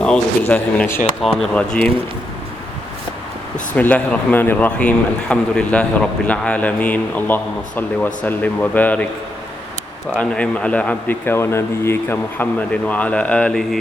أعوذ بالله من الشيطان الرجيم. بسم الله الرحمن الرحيم. الحمد لله رب العالمين. اللهم صل وسلم وبارك وأنعم على عبدك ونبيك محمد وعلى آله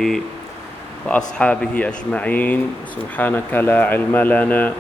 وأصحابه أجمعين. سبحانك لا علم لنا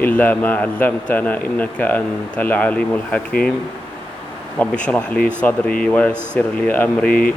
إلا ما علمتنا إنك أنت العليم الحكيم. رب اشرح لي صدري ويسر لي أمري.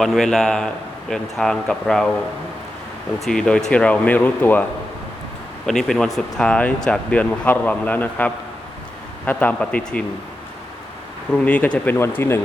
วันเวลาเดินทางกับเราบางทีโดยที่เราไม่รู้ตัว วันนี้เป็นวันสุดท้ายจากเดือนมุฮัรรอมแล้วนะครับ ถ้าตามปฏิทิน พรุ่งนี้ก็จะเป็นวันที่หนึ่ง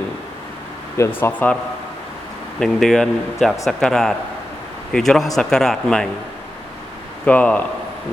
เดือนซอฟาร์หนึ่งเดือนจากสักการาชฮิจรัสักการาชใหม่ ก็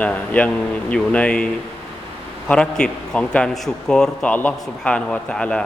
นะยังอยู่ในภารกิจของการชุกรต่อ Allah سبحانه และ تعالى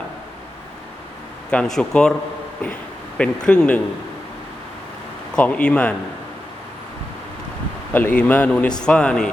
การชุกร เป็นครึ่งหนึ่งของอีมานอัลอีมานุนิสฟานี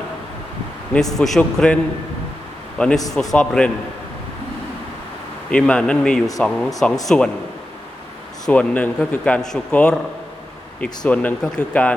นิสฟุชุกรนวนิสฟุซับรนอีมานนั้นมีอยู่สองสองส่วน ส่วนหนึ่งก็คือการชุกร อีกส่วนหนึ่งก็คือการ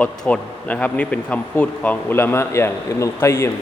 อดทนนะครับ นี่เป็นคำพูดของอุลามะอย่างอิบนุลกัยยิม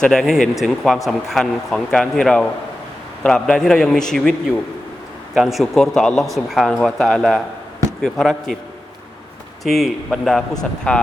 แสดงให้เห็นถึงความสำคัญของการที่เราตราบใดที่เรายังมีชีวิตอยู่ การชุกรต่อ Allah سبحانه และ تعالى คือภารกิจที่บรรดาผู้ศรัทธา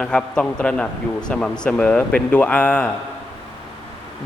นะครับ ต้องตระหนักอยู่สม่ำเสมอเป็นดูอา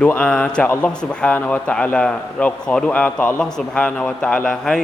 ดูอาจาก Allah سبحانه และ تعالى เราขอดูอาต่อ Allah سبحانه และ تعالى ให้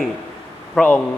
พระองค์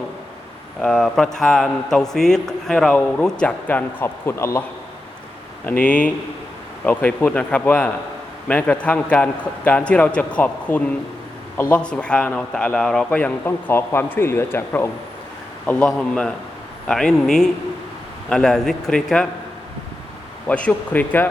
ประทานเตาฟีกให้เรารู้จักการขอบคุณ Allah อันนี้เราเคยพูดนะครับว่า แม้กระทั่งการการที่เราจะขอบคุณ อัลลอฮ์ سبحانه และ تعالى เราก็ยังต้องขอความช่วยเหลือจากพระองค์อัลลอฮุมะอินนีอัลาซิกริกะวะชุกริกะ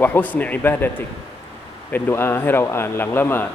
วะฮุสนอิบาดติกเป็นดุอาให้เราอ่านหลังละหมาด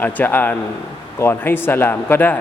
อาจจะอ่านก่อนให้สลามก็ได้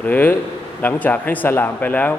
หรือหลังจากให้สลามไปแล้ว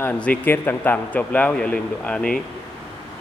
อ่านซิกเกตต่างๆ จบแล้ว อย่าลืมดุอานี้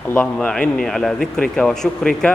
อัลลอฮุมะอินนีอัลาซิกริกะวะชุกริกะ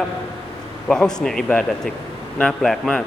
วะฮุสนอิบาดติก น่าแปลกมาก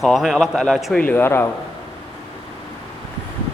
ขอให้อัลลอฮฺตะลาช่วยเหลือเรา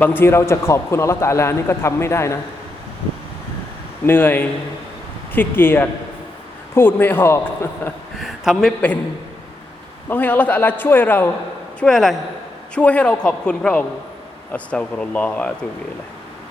บางทีเราจะขอบคุณอัลลอฮฺตะลานี่ก็ทำไม่ได้นะ เหนื่อยขี้เกียจพูดไม่ออกทำไม่เป็น ต้องให้อัลลอฮฺตะลาช่วยเราช่วยอะไร ช่วยให้เราขอบคุณพระองค์อัสตัฟุรุลลอฮฺอะตุบิลัย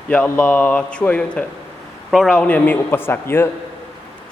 อย่าอัลลอฮ์ช่วยด้วยเถอะเพราะเราเนี่ยมีอุปสรรคเยอะ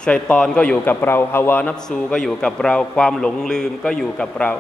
ชัยตอนก็อยู่กับเราฮาวานับซูก็อยู่กับเรา ความหลงลืมก็อยู่กับเรา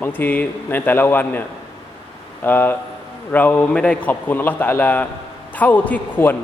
บางทีในแต่ละวันเนี่ยเเราไม่ได้ขอบคุณอัลลอฮฺตะลาเท่าที่ควร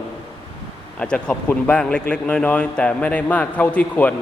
อาจจะขอบคุณบ้างเล็ก ๆ น้อย ๆ แต่ไม่ได้มากเท่าที่ควร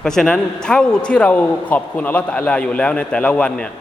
เพราะฉะนั้นเท่าที่เราขอบคุณอัลลอฮฺตะลาอยู่แล้วในแต่ละวันเนี่ย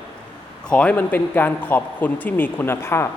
ขอให้มันเป็นการขอบคุณที่มีคุณภาพ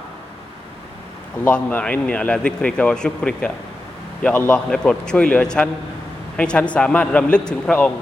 อัลลอฮฺมะอินนีอัลาซิกริกะวะชุกริกะ ย่าอัลลอฮ์ได้โปรดช่วยเหลือฉัน ให้ฉันสามารถรำลึกถึงพระองค์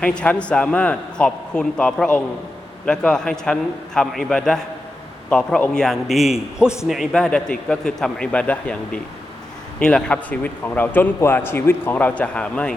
ให้ฉันสามารถขอบคุณต่อพระองค์ และก็ให้ฉันทำอิบาดะต่อพระองค์อย่างดีฮุสเนอิบาดะติกก็คือทำอิบาดะอย่างดี นี่แหละครับชีวิตของเราจนกว่าชีวิตของเราจะหาไม่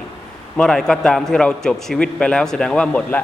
เมื่อไรก็ตามที่เราจบชีวิตไปแล้วแสดงว่าหมดละ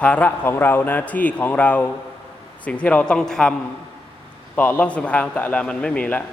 ภาระของเราหน้าที่ของเราสิ่งที่เราต้องทำต่อลอสุภาตะลามันไม่มีแล้ว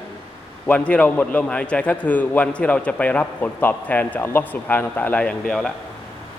วันที่เราหมดลมหายใจก็คือวันที่เราจะไปรับผลตอบแทนจากอัลลอฮฺสุบฮานาตะลาอย่างเดียวละ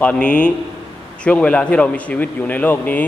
ตอนนี้ช่วงเวลาที่เรามีชีวิตอยู่ในโลกนี้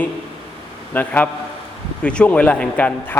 นะครับ คือช่วงเวลาแห่งการท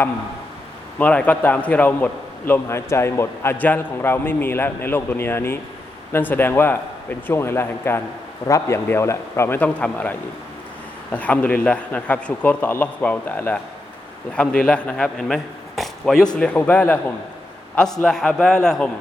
ำเมื่อไรก็ตามที่เราหมดลมหายใจหมดอาจัลของเราไม่มีแล้วในโลกดุนยานี้ นั่นแสดงว่าเป็นช่วงเวลาแห่งการรับอย่างเดียวแล้วเราไม่ต้องทำอะไรอีกอัลฮัมดุลิลละนะครับชุกรต่ออัลลอฮฺสุบฮานาตะลาอัลฮัมดุลิลละนะครับเห็นไหมวายุสลิฮุบาละฮุม อัสลาฮบาละฮุม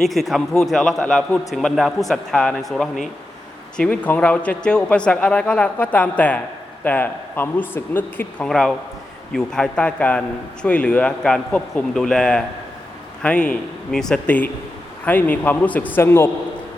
นี่คือคำพูดที่อัลลอฮฺตะลาพูดถึงบรรดาผู้ศรัทธาในสุรานี้ ชีวิตของเราจะเจออุปสรรคอะไรก็แล้วก็ตามแต่ แต่ความรู้สึกนึกคิดของเรา อยู่ภายใต้การช่วยเหลือการควบคุมดูแล ให้มีสติ ให้มีความรู้สึกสงบ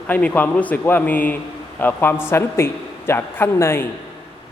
ให้มีความรู้สึกว่ามีความสันติจากข้างใน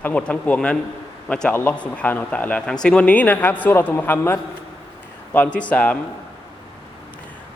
ทั้งหมดทั้งปวงนั้น มาจากอัลลอฮ์ سبحانه และ تعالى ทั้งสิ้นวันนี้นะครับสุรทูมุฮัมมัดตอนที่สาม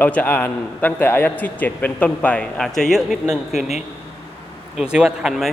เราจะอ่านตั้งแต่อายัดที่ 7 เป็นต้นไป อาจจะเยอะนิดนึงคืนนี้ ดูซิว่าทันไหม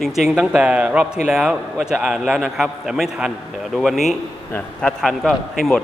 จริง ๆ ตั้งแต่รอบที่แล้วว่าจะอ่านแล้วนะครับ แต่ไม่ทัน เดี๋ยวดูวันนี้นะถ้าทันก็ให้หมด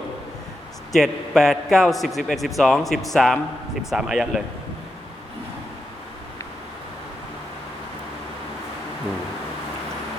7 8 9 10 11 12 13 13 อายัดเลย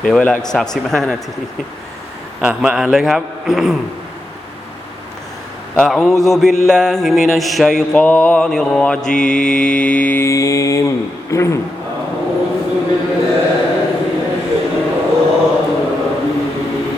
เดี๋ยวเวลาอีก35 นาที อะ มาอ่านเลยครับ أعوذ بالله من الشيطان الرجيم. أعوذ بالله من الشيطان الرجيم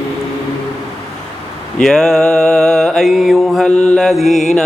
يا أيها الذين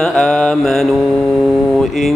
آمنوا إن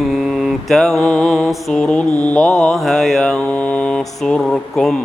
تنصروا الله ينصركم.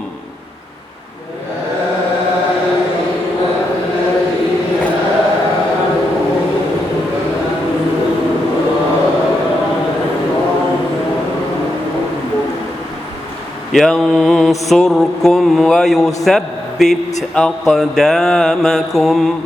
ينصركم ويثبت أقدامكم.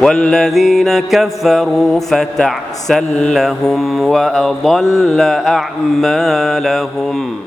والذين كفروا فتعسا لهم وأضل أعمالهم.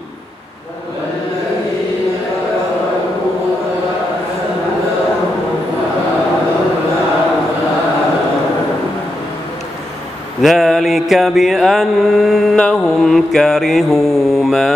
ذلك بأنهم كرهوا ما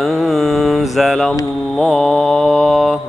أنزل الله.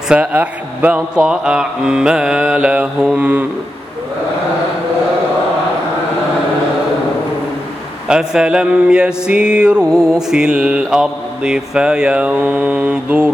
فأحبط أعمالهم. أفلم يسيروا في الأرض؟ فينظروا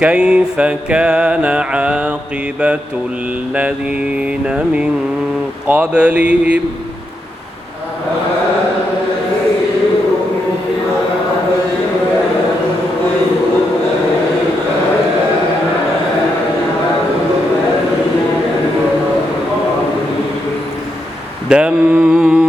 كيف كان عاقبة الذين من قبلهم.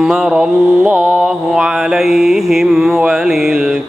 دمر الله عليهم وللكافرين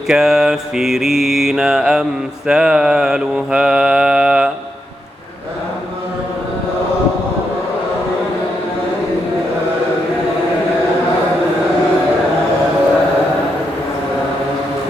أمثالها.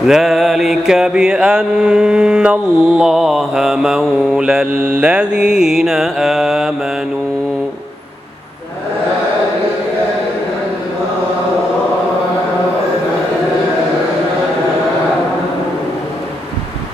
ذلك بأن الله مولى الذين آمنوا.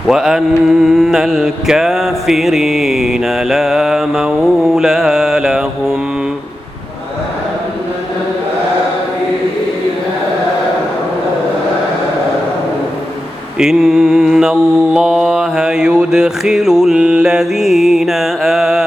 وأن الكافرين لا مولى لهم. إن الله يدخل الذين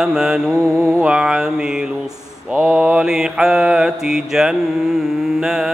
آمنوا وعملوا الصالحات جنات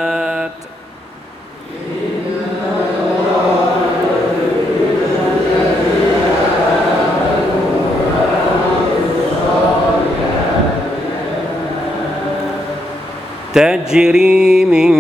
تجري من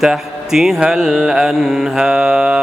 تحتها الأنهار.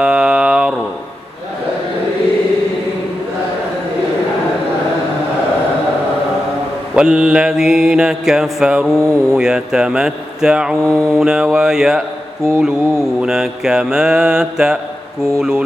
والذين كفروا يتمتعون ويأكلون كما تأكل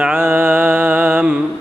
الأنعام.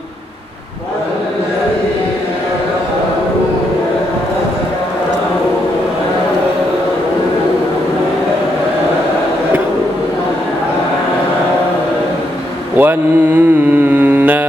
والنار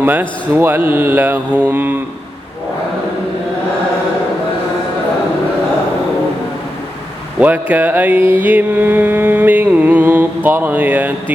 مثوى لهم. وكأي من قرية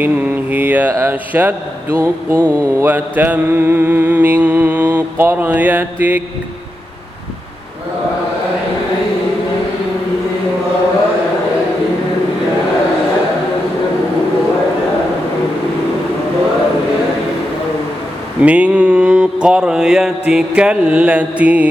هي أشد قوة من قريتك؟ من قريتك التي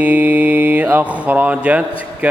أخرجتك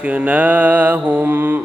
أهلكناهم.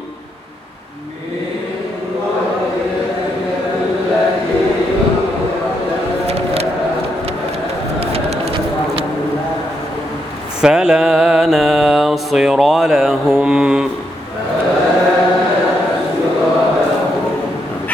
فلا ناصر لهم.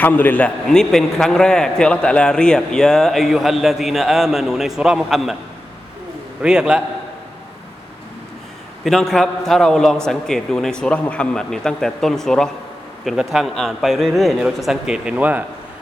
ฮัมดุลิลละนี่เป็นครั้งแรกที่อัลลอฮฺตะลาเรียกยาอายุฮัลลาดีนอามานูในสุรามุฮัมมัดเรียกละพี่น้องครับ ถ้าเราลองสังเกตดูในสุรามุฮัมมัดนี่ตั้งแต่ต้นสุราจนกระทั่งอ่านไปเรื่อยๆเนี่ยเราจะสังเกตเห็นว่า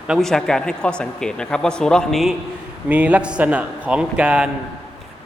นักวิชาการให้ข้อสังเกตนะครับ ว่าสุรานี้มีลักษณะของการ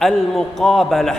อัลมุกาบะละ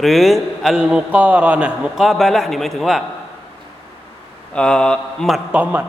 หรืออัลมุการะนะมุกาบะละนี่หมายถึงว่า หมัดต่อหมัด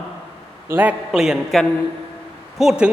แลกเปลี่ยนกันพูดถึง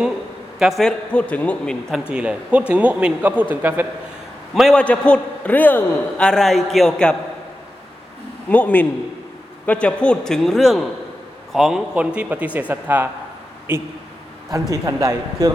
กาเฟรพูดถึงมุมินทันทีเลย พูดถึงมุมินก็พูดถึงกาเฟรไม่ว่าจะพูดเรื่องอะไรเกี่ยวกับมุมิน ก็จะพูดถึงเรื่องของคนที่ปฏิเสธศรัทธาอีกทันทีทันใด คือ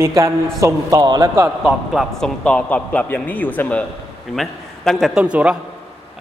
มีการส่งต่อแล้วก็ตอบกลับส่งต่อตอบกลับอย่างนี้อยู่เสมอเห็นไหมตั้งแต่ต้นสุร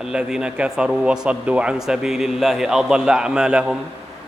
الذين كفروا وصدوا عن سبيل الله أضل أعمالهم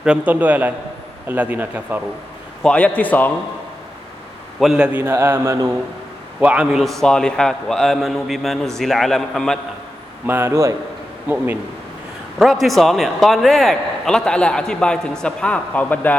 เริ่มต้นด้วยอะไร الذين كفروا พออายัดที่สอง والذين آمنوا وعملوا الصالحات وآمنوا بما نزل على محمد มาด้วยมุมินรอบที่สองเนี่ยตอนแรกอัลลอฮฺตะลาอธิบายถึงสภาพของบรรดา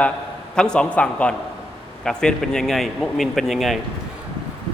ทั้งสองฝั่งก่อนกาเฟรเป็นยังไง มุมินเป็นยังไง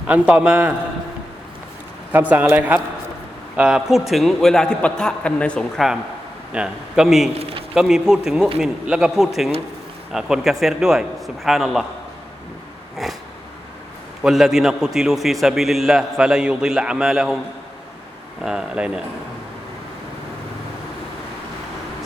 อันต่อมาคำสั่งอะไรครับ พูดถึงเวลาที่ปะทะกันในสงครามก็มีก็มีพูดถึงมุมิน แล้วก็พูดถึงคนกาเฟรด้วยสุบฮานัลลอฮ์ والذين قتلوا في سبيل الله فلن يضل أعمالهم อะไรเนี่ย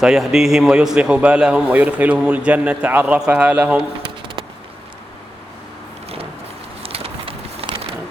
سيهديهم ويصلح بالهم ويدخلهم الجنة عرفها لهم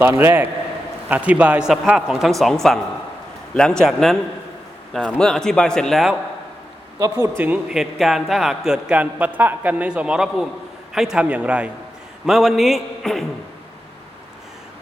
ตอนแรกอธิบายสภาพของทั้งสองฝั่ง หลังจากนั้นเมื่ออธิบายเสร็จแล้ว ก็พูดถึงเหตุการณ์ถ้าหากเกิดการประทะกันในสมรภูมิให้ทำอย่างไร มาวันนี้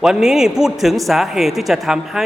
วันนี้นี่พูดถึงสาเหตุที่จะทำให้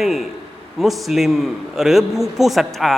มุสลิมหรือผู้ผู้ศรัทธา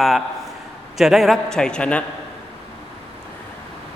จะได้รับชัยชนะ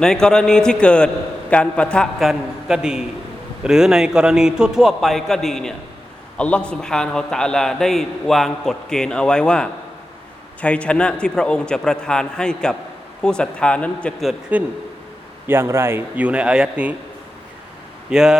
ในกรณีที่เกิดการประทะกันก็ดี หรือในกรณีทั่ว ๆ ไปก็ดีเนี่ย อัลลอฮ์สุบฮานฮาตาลาได้วางกฎเกณฑ์เอาไว้ว่า ชัยชนะที่พระองค์จะประทานให้กับผู้ศรัทธานั้นจะเกิดขึ้นอย่างไรอยู่ในอายัดนี้ยา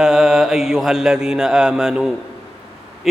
อายุฮัลลดีนอามานู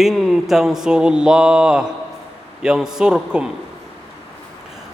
อินตันซุรุลลอฮ์ยันซุรคุม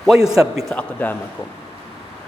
วายุสบบิตอักดามะกุม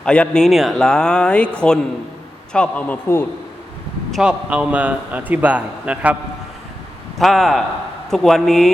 อายัดนี้เนี่ยหลายคนชอบเอามาพูด ชอบเอามาอธิบายนะครับ ถ้าทุกวันนี้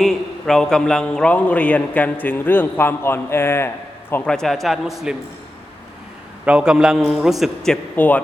เรากำลังร้องเรียนกันถึงเรื่องความอ่อนแอของประชาชาติมุสลิม เรากำลังรู้สึกเจ็บปวด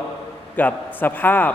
กับสภาพ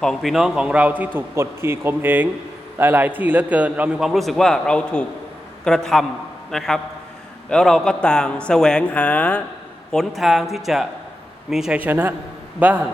ของพี่น้องของเราที่ถูกกดขี่ข่มเหงหลาย ๆ ที่เหลือเกิน เรามีความรู้สึกว่าเราถูกกระทำนะครับ แล้วเราก็ต่างแสวงหาหนทางที่จะมีชัยชนะบ้าง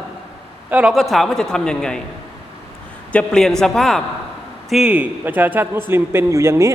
แล้วเราก็ถามว่าจะทำยังไง จะเปลี่ยนสภาพ ที่ประชาชาติมุสลิมเป็นอยู่อย่างนี้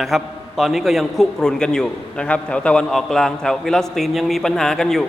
นะครับ ตอนนี้ก็ยังคุกรุนกันอยู่นะครับ แถวตะวันออกกลางแถวฟิลสตีนยังมีปัญหากันอยู่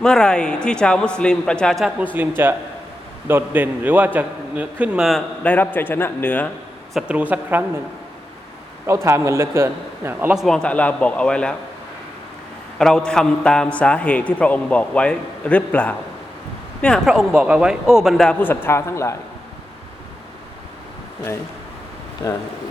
เมื่อไรที่ชาวมุสลิม ประชาชาติมุสลิมจะโดดเด่น หรือว่าจะขึ้นมาได้รับชัยชนะเหนือศัตรูสักครั้งหนึ่ง เราถามกันเหลือเกินอัลลอฮฺสุบานตะลาบอกเอาไว้แล้ว เราทำตามสาเหตุที่พระองค์บอกไว้หรือเปล่าเนี่ยพระองค์บอกเอาไว้ โอ้บรรดาผู้ศรัทธาทั้งหลาย ไหน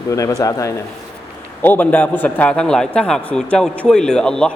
ดูในภาษาไทยนี่ยโอ้บรรดาผู้ศรัทธาทั้งหลาย ถ้าหากสู่เจ้าช่วยเหลืออัลลอฮ์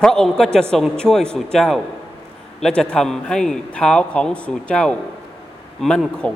พระองค์ก็จะทรงช่วยสู่เจ้า และจะทำให้เท้าของสู่เจ้ามั่นคง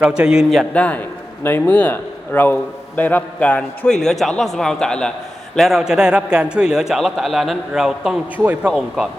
เราจะยืนหยัดได้ในเมื่อเราได้รับการช่วยเหลือจากอัลลอฮ์สุบฮาวตะละและเราจะได้รับการช่วยเหลือจากอัลลอฮ์ตะละนั้น เราต้องช่วยพระองค์ก่อน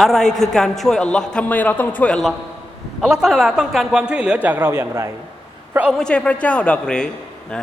อะไรคือการช่วยอัลลอฮ์ทำไมเราต้องช่วยอัลลอฮ์ อัลลอฮฺตาลาต้องการความช่วยเหลือจากเราอย่างไร พระองค์ไม่ใช่พระเจ้าดอกหรือนะ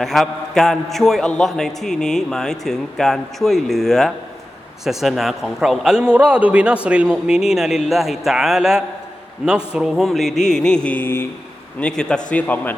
นะครับ การช่วยอัลลอฮ์ในที่นี้หมายถึงการช่วยเหลือศาสนาของพระองค์อัลมุราดูบินัสริลมุมินีนลิลลาฮิตะอาลานัสรุฮุมลิดีนิฮีนี่คือตัฟซีของมัน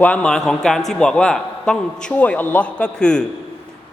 ความหมายของการที่บอกว่าต้องช่วยอัลลอฮ์ก็คือ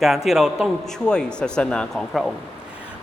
การที่เราต้องช่วยศาสนาของพระองค์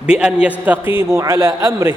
بأن يستقيموا على أمره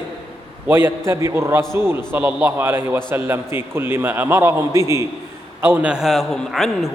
ويتبع الرسول صلى الله عليه وسلم في كل ما أمرهم به أو نهاهم عنه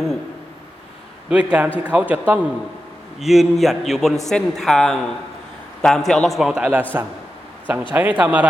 ด้วยการที่เขาจะต้องยืนหยัดอยู่บนเส้นทาง ตามที่อัลลอฮฺสุบฮานตะลาสั่ง สั่งใช้ให้ทำอะไร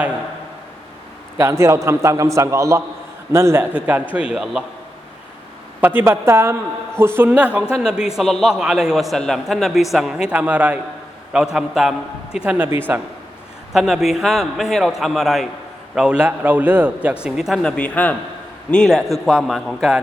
การที่เราทำตามคำสั่งของอัลลอฮ์นั่นแหละคือการช่วยเหลืออัลลอฮ์ปฏิบัติตามฮุสุนนะของท่านนบีสัลลัลลอฮุอะลัยฮิวะสัลลัมท่านนบีสั่งให้ทำอะไร เราทำตามที่ท่านนบีสั่ง ท่านนบีห้ามไม่ให้เราทำอะไร เราละเราเลิกจากสิ่งที่ท่านนบีห้าม นี่แหละคือความหมายของการ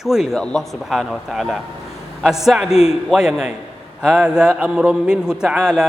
ช่วยเหลืออัลลอฮ์ سبحانه และ تعالى อัสซาดีว่ายังไง هذا أمر منه تعالى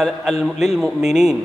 للمؤمنين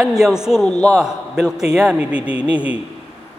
أن ينصروا الله بالقيام بدينه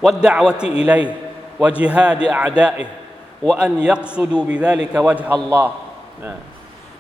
والدعوة إليه وجهاد أعدائه وأن يقصدوا بذلك وجه الله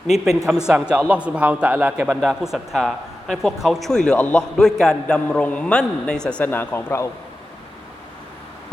นี่เป็นคำสั่งจากอัลลอฮ์ سبحانه และ تعالى แก่บรรดาผู้ศรัทธา ให้พวกเขาช่วยเหลืออัลลอฮ์ด้วยการดำรงมั่นในศาสนาของพระองค์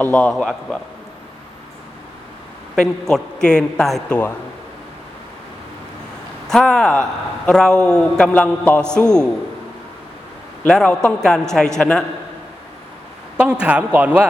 อัลลอฮฺอักบารเป็นกฎเกณฑ์ตายตัว ถ้าเรากำลังต่อสู้ และเราต้องการชัยชนะ ต้องถามก่อนว่า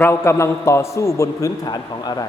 เรากำลังต่อสู้บนพื้นฐานของอะไร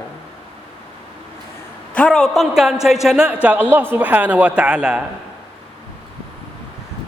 ถ้าเราต้องการชัยชนะจากอัลลอฮ์ سبحانه และ تعالى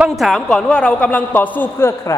ต้องถามก่อนว่าเรากำลังต่อสู้เพื่อใคร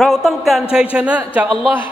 เราต้องการชัยชนะจากอัลลอฮ์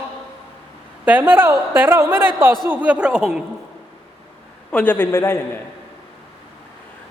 แต่ไม่เราแต่เราไม่ได้ต่อสู้เพื่อพระองค์ มันจะเป็นไปได้อย่างไง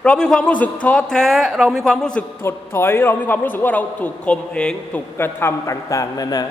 เรามีความรู้สึกท้อแท้ เรามีความรู้สึกถดถอย เรามีความรู้สึกว่าเราถูกข่มเหงถูกกระทำต่าง ๆนั่นนะ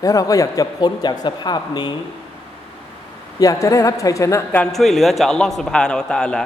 แล้วเราก็อยากจะพ้นจากสภาพนี้ อยากจะได้รับชัยชนะการช่วยเหลือจากอัลลอฮ์สุบฮานาวะตาละ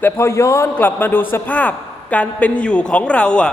แต่พอย้อนกลับมาดูสภาพ การเป็นอยู่ของเราอะ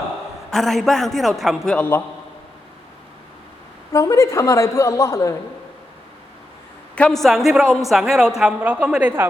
อะไรบ้างที่เราทำเพื่ออัลลอฮ์เราไม่ได้ทำอะไรเพื่ออัลลอฮ์เลยคำสั่งที่พระองค์สั่งให้เราทำเราก็ไม่ได้ท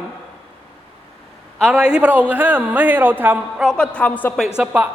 ำอะไรที่พระองค์ห้ามไม่ให้เราทำเราก็ทำสเปะสปะ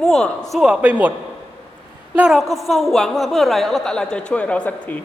มั่วซั่วไปหมด แล้วเราก็เฝ้าหวังว่าเมื่อไรอัลลอฮฺตะลาจะช่วยเราสักที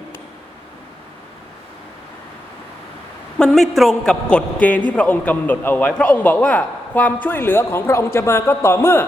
มันไม่ตรงกับกฎเกณฑ์ที่พระองค์กำหนดเอาไว้ พระองค์บอกว่า ความช่วยเหลือของพระองค์จะมาก็ต่อเมื่อ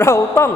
เราต้อง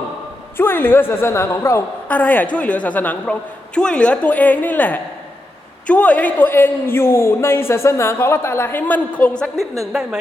ช่วยเหลือศาสนาของพระองค์ อะไรอะช่วยเหลือศาสนาของพระองค์ช่วยเหลือตัวเองนี่แหละ ช่วยให้ตัวเองอยู่ในศาสนาของละตาลาให้มั่นคงสักนิดหนึ่งได้ไหม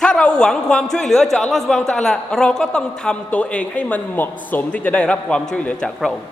ถ้าเราหวังความช่วยเหลือจากอัลลอฮฺสุบานตะลาเราก็ต้องทำตัวเองให้มันเหมาะสมที่จะได้รับความช่วยเหลือจากพระองค์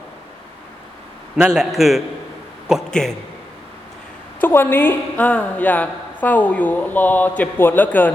นั่นแหละคือกฎเกณฑ์ ทุกวันนี้ออยาก เฝ้าอยู่รอเจ็บปวดเหลือเกิน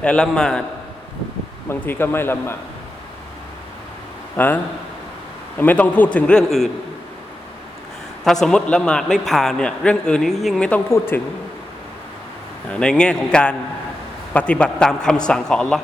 แต่ละหมาด บางทีก็ไม่ละหมาดอะไม่ต้องพูดถึงเรื่องอื่น ถ้าสมมติละหมาดไม่ผ่านเนี่ย เรื่องอื่นนี้ยิ่งไม่ต้องพูดถึง ในแง่ของการปฏิบัติตามคำสั่งของ Allah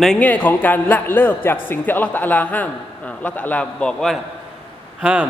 ในแง่ของการละเลิกจากสิ่งที่อัลลอฮฺตะลาห้ามอัลลอฮฺตะลาบอกว่าห้าม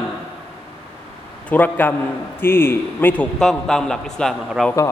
ธุรกรรมที่ไม่ถูกต้องตามหลักอิสลามเราก็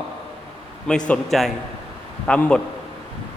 ไม่สนใจตามบท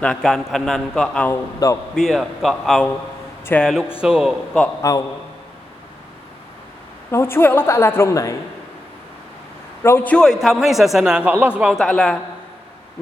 นาการพนันก็เอาดอกเบี้ย ก็เอาแชร์ลูกโซ่ก็เอา เราช่วยอัลลอฮฺตะลาตรงไหน เราช่วยทำให้ศาสนาของอัลลอฮฺสุบานตะลา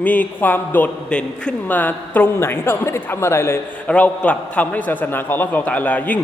มีความโดดเด่นขึ้นมาตรงไหนเราไม่ได้ทำอะไรเลย เรากลับทำให้ศาสนาของอัลลอฮฺสุบานตะลายิ่ง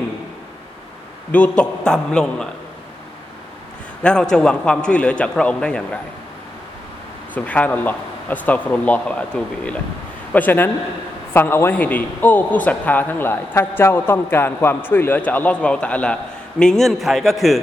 ดูตกต่ำลงอะแล้วเราจะหวังความช่วยเหลือจากพระองค์ได้อย่างไร สุบฮานัลลอฮ์อัสตัฟรุลลอฮฺวะอะตูบิอิลัยเพราะฉะนั้นฟังเอาไว้ให้ดี โอ้ผู้ศรัทธาทั้งหลาย ถ้าเจ้าต้องการความช่วยเหลือจากอัลลอฮฺสุบฮานะตะลามีเงื่อนไขก็คือ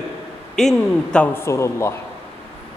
อินตัมซุรุลลอฮ์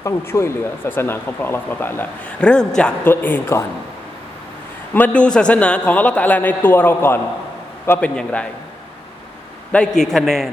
ต้องช่วยเหลือศาสนาของพระอัลลอฮฺสุบฮานะตะลาเริ่มจากตัวเองก่อน มาดูศาสนาของอัลลอฮฺตะลาในตัวเราก่อนว่าเป็นอย่างไร ได้กี่คะแนน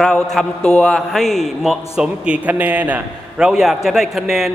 เราทำตัวให้เหมาะสมกี่คะแนนน่ะเราอยากจะได้คะแนน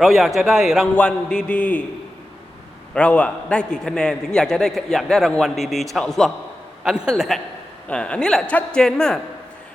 เราอยากจะได้รางวัลดีๆ เราอะได้กี่คะแนนถึงอยากจะได้อยากได้รางวัลดีๆชาอัลลอฮ์อันนั้นแหละอันนี้แหละชัดเจนมาก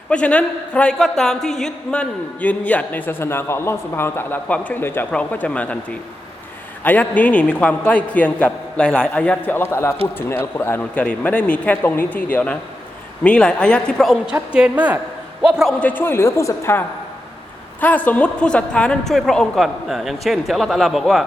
เพราะฉะนั้นใครก็ตามที่ยึดมั่นยืนหยัดในศาสนาของอัลลอฮฺสุบฮานตะลาความช่วยเหลือจากพระองค์ก็จะมาทันทีอายัดนี้นี่มีความใกล้เคียงกับหลาย ๆ อายัดที่อัลลอฮฺตะลาพูดถึงในอัลกุรอานอุลกิริมไม่ได้มีแค่ตรงนี้ที่เดียวนะ มีหลายอายัดที่พระองค์ชัดเจนมาก ว่าพระองค์จะช่วยเหลือผู้ศรัทธา ถ้าสมมติผู้ศรัทธานั้นช่วยพระองค์ก่อนออย่างเช่นที่อัลลอฮฺตะลาบอกว่า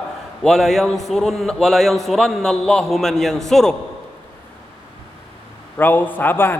วะลายันซุรุนวะลายันซุรันนัลลอฮุมันยันซุรุเราสาบาน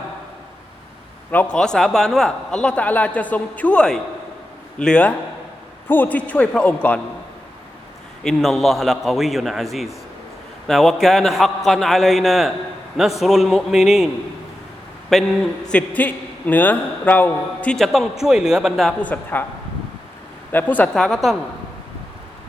เราขอสาบานว่าอัลลอฮฺตะลาจะทรงช่วยเหลือผู้ที่ช่วยพระองค์ก่อนอินนัลลอฮะละกวียุนอาซีซนะวะกานฮักกันอะลัยนานัสรุลมุมินีนเป็นสิทธิเหนือเราที่จะต้องช่วยเหลือบรรดาผู้ศรัทธา แต่ผู้ศรัทธาก็ต้อง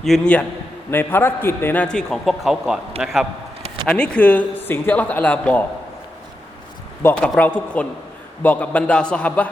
ยืนหยัดในภารกิจในหน้าที่ของพวกเขาก่อนนะครับ อันนี้คือสิ่งที่อัลลอฮฺตะลาบอก บอกกับเราทุกคน บอกกับบรรดาสหบะ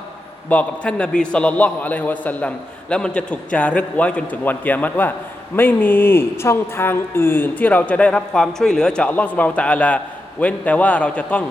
บอกกับท่านนาบีสุลต่านละฮ์อะลัยฮิวะสัลลัมแล้วมันจะถูกจารึกไว้จนถึงวันเกียรติว่า ไม่มีช่องทางอื่นที่เราจะได้รับความช่วยเหลือจากอัลลอฮฺสุบไบร์ตะอาลาเว้นแต่ว่าเราจะต้อง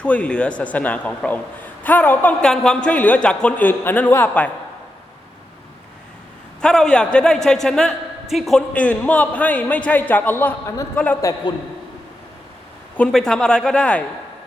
ช่วยเหลือศาสนาของพระองค์ ถ้าเราต้องการความช่วยเหลือจากคนอื่น อันนั้นว่าไป ถ้าเราอยากจะได้ชัยชนะที่คนอื่นมอบให้ไม่ใช่จากอัลลอฮ์อันนั้นก็แล้วแต่คุณ คุณไปทำอะไรก็ได้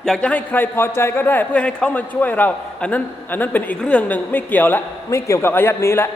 อยากจะให้ใครพอใจก็ได้ เพื่อให้เขามาช่วยเรา อันนั้นอันนั้นเป็นอีกเรื่องหนึ่งไม่เกี่ยวละไม่เกี่ยวกับอายัดนี้ละ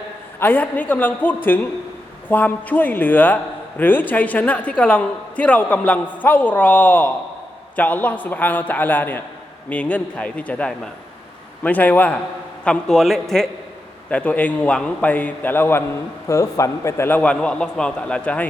อายัดนี้กำลังพูดถึงความช่วยเหลือ หรือชัยชนะที่กำลังที่เรากำลังเฝ้ารอ จากอัลลอฮฺสุบฮานาอัลลอฮฺเนี่ยมีเงื่อนไขที่จะได้มา ไม่ใช่ว่าทำตัวเละเทะ แต่ตัวเองหวังไปแต่ละวันเพ้อฝันไปแต่ละวันว่าอัลลอฮฺสุานตะลาจะให้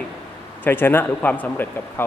ชัยชนะหรือความสำเร็จกับเขา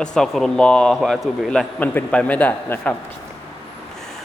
อัสซาฟุรุลลอฮฺอะตูบิไลมันเป็นไปไม่ได้นะครับ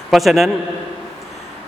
เพราะฉะนั้น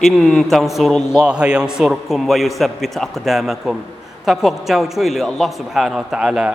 อินตังซุรุลลอฮฺยังซุรคุมวายุสับบิตอักดามะคุมถ้าพวกเจ้าช่วยเหลืออัลลอฮฺสุบฮานาตะลา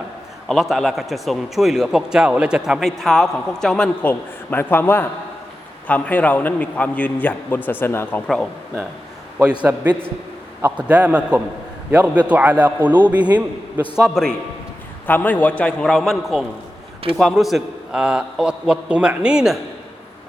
อัลลอฮฺตะลาก็จะทรงช่วยเหลือพวกเจ้า และจะทำให้เท้าของพวกเจ้ามั่นคง หมายความว่าทำให้เรานั้นมีความยืนหยัดบนศาสนาของพระองค์นะวายุสับบิต อักดามะคุมยรบิตุอัลากุลูบิฮิมบิซับรีทำให้หัวใจของเรามั่นคง มีความรู้สึกวัตตุมะนี้นะ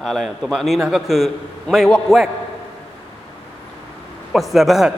อะไรตุมะนี้นะก็คือไม่วอกแวกวัสบาต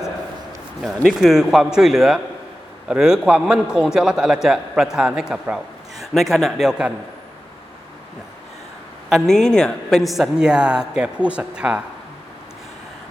นี่คือความช่วยเหลือ หรือความมั่นคงที่อัลลอฮฺจะประทานให้กับเรา ในขณะเดียวกัน อันนี้เนี่ยเป็นสัญญาแก่ผู้ศรัทธา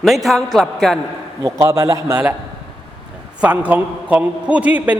ในทางกลับกันมุกอบาละมาละฝั่งของของผู้ที่เป็น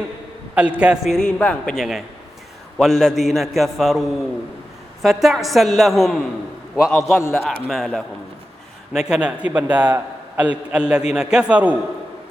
อัลกาฟิรีนบ้างเป็นยังไง والذين كفروا فتعسا لهم وأضل أعمالهم ในขณะที่บรรดาอัลลดีนกฟารู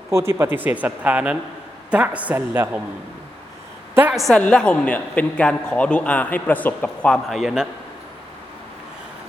ผู้ที่ปฏิเสธศรัทธานั้นตะซัลละฮุมตะซัลละฮุมเนี่ยเป็นการขอดุอาให้ประสบกับความหายนะ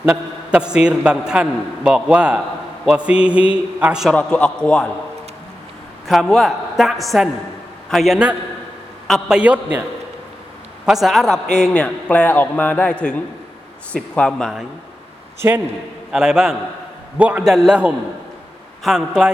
นักตัฟซีรบางท่านบอกว่า ว่าฟีฮีอัชรตุอักวาลคำว่าตะซันหายนะอัปยศเนี่ยภาษาอาหรับเองเนี่ยแปลออกมาได้ถึงสิบความหมาย เช่นอะไรบ้างบุดัลละหมห่างไกล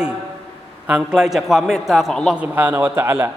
ห่างไกลจากความเมตตาของ Allah سبحانه และ تعالى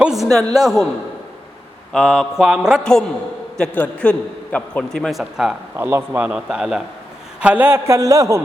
ฮุซนันละหมความรัทมจะเกิดขึ้นกับคนที่ไม่ศรัทธาต่อ Allah سبحانه และ تعالى ฮะลากันละหม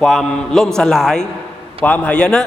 ความล่มสลาย ความหายนะ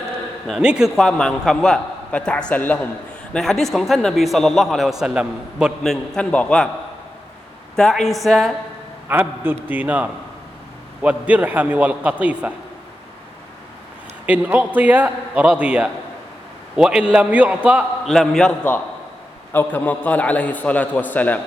นี่คือความหมายของคำว่าปะตะสันละหมในฮะดิษของท่านนบีสุลต่านละฮ์อะลัยฮิวะสัลลัมบทหนึ่งท่านบอกว่าตาอิซาอับดุดดีนารวัดดิรฮามิวัลกตีฟะอินอุติยะรดิยะ وإن لم يعطى لم يرضى أو كما قال عليه الصلاة والسلام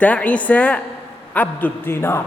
تعس عبد الدينار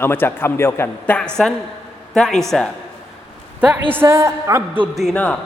เอามาจากคำเดียวกันتعسا تعس تعس عبد الدينار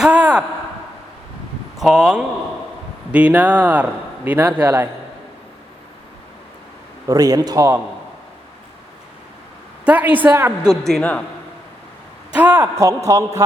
ทาสของดีนาร์ดีนาร์คืออะไร เหรียญทองتعس عبد الدينار ทาสของทองค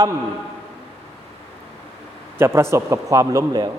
ำจะประสบกับความล้มเหลว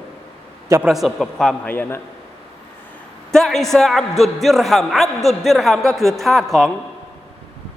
จะประสบกับความหายนะ تعس عبد الدرهم عبد الدرهم ก็คือทาสของ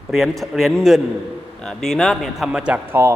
เหรียญเหรียญเงินดีนาร์เนี่ยทำมาจากทอง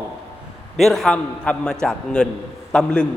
ดิรฮัมทำมาจากเงินตำลึง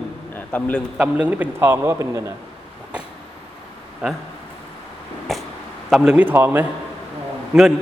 ตำลึงตำลึงนี่เป็นทองหรือว่าเป็นเงินอะอะตำลึงนี่ทองไหมเงิน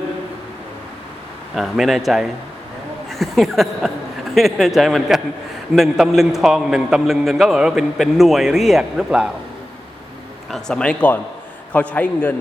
อ่าไม่แน่ใจไม่แน่ใจเหมือนกันหนึ่งตำลึงทองหนึ่งตำลึงเงินก็หมายว่าเป็นเป็นหน่วยเรียกหรือเปล่าอะสมัยก่อน เขาใช้เงิน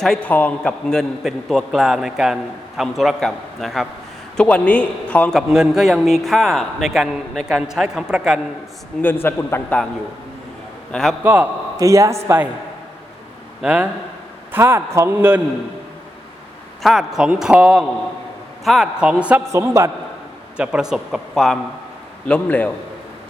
ใช้ทองกับเงินเป็นตัวกลางในการทำธุรกรรมนะครับ ทุกวันนี้ทองกับเงินก็ยังมีค่าในการในการใช้คำประกันเงินสกุลต่างๆอยู่นะครับก็กิยาสไปนะธาตุของเงินธาตุของทองธาตุของทรัพย์สมบัติจะประสบกับความล้มเหลว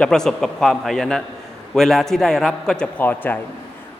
จะประสบกับความหายนะ เวลาที่ได้รับก็จะพอใจ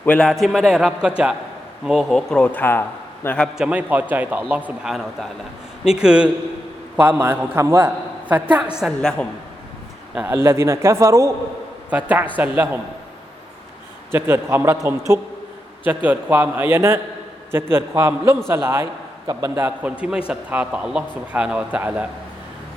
เวลาที่ไม่ได้รับก็จะโมโหโกรธานะครับ จะไม่พอใจต่อ Allah سبحانه และ تعالى นี่คือความหมายของคำว่าฟะตะซันละฮุมอัลลดีนกฟารุฟะตะซันละฮุมจะเกิดความระทมทุกข์จะเกิดความหายนะ จะเกิดความล่มสลายกับบรรดาคนที่ไม่ศรัทธาต่อ Allah سبحانه และ تعالى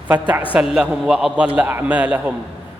ฟะตะซันละฮุมวะอัฎลอะมาละฮุม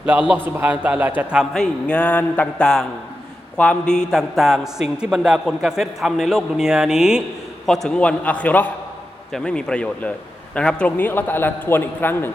และ Allah سبحانه และ تعالى จะทำให้งานต่างๆ ความดีต่างๆ สิ่งที่บรรดาคนกาเฟรทำในโลกดุนยานี้ พอถึงวันอาคิเราะห์จะไม่มีประโยชน์เลยนะครับ ตรงนี้อัลลอฮฺตะอาลาทวนอีกครั้งหนึ่ง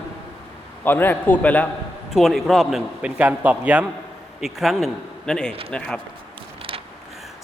ตอนแรกพูดไปแล้ว ทวนอีกรอบหนึ่ง เป็นการตอกย้ำอีกครั้งหนึ่ง นั่นเองนะครับ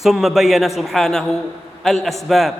ثم بين سبحانه الأسباب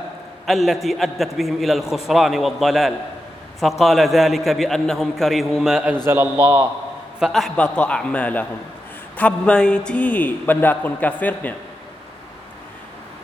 التي أدت بهم إلى الخسران والضلال فقال ذلك بأنهم كرهوا ما أنزل الله فأحبط أعمالهم ทำไมที่บรรดาคนกาเฟรเนี่ย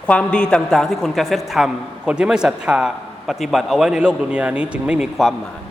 ความดีต่างๆ ที่คนกาเฟรทำคนที่ไม่ศรัทธาปฏิบัติเอาไว้ในโลกดุนยานี้ จึงไม่มีความหมาย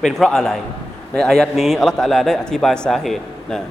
เป็นเพราะอะไร ในอายัดนี้อัลลอฮฺตะลาได้อธิบายสาเหตุนะ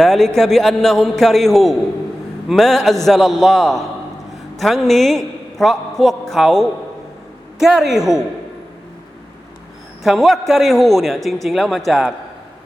ذلك بأنهم كرهوا ما أنزل الله ทั้งนี้เพราะพวกเขากริฮูคำว่ากริฮูเนี่ยจริง ๆ แล้วมาจาก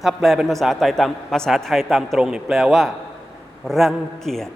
ถ้าแปลเป็นภาษาไทยตามภาษาไทยตามตรงเนี่ยแปลว่า รังเกียจ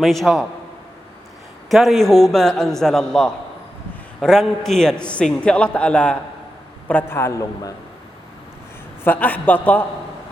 ไม่ชอบกริฮูมาอันซาลลอฮ์รังเกียจสิ่งที่อัลลอฮฺตะลาประทานลงมาฟะอับะตะ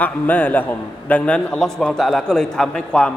อัมมาละฮมดังนั้นอัลลอฮฺสุบฮานตะอาลาก็เลยทำให้ความ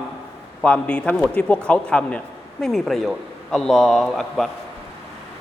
ความดีทั้งหมดที่พวกเขาทำเนี่ยไม่มีประโยชน์อัลลอฮฺอักบัร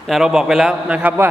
นะเราบอกไปแล้วนะครับว่า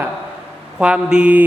ความดี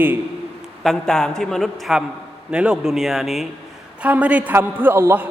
ต่างๆ ที่มนุษย์ทำในโลกดุนยานี้ ถ้าไม่ได้ทำเพื่ออัลลอฮ์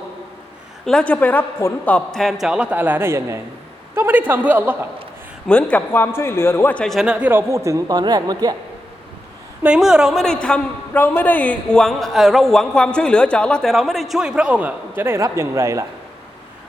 แล้วจะไปรับผลตอบแทนจากอัลลอฮฺตะอาลาได้ยังไง ก็ไม่ได้ทำเพื่ออัลลอฮ์เหมือนกับความช่วยเหลือหรือว่าชัยชนะที่เราพูดถึงตอนแรกเมื่อกี้ในเมื่อเราไม่ได้ทำเราไม่ได้หวังเราหวังความช่วยเหลือจากอัลลอฮ์แต่เราไม่ได้ช่วยพระองค์อะจะได้รับอย่างไรล่ะ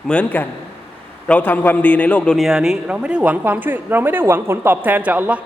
เหมือนกัน เราทำความดีในโลกดุนยานี้ เราไม่ได้หวังความช่วย เราไม่ได้หวังผลตอบแทนจากอัลลอฮ์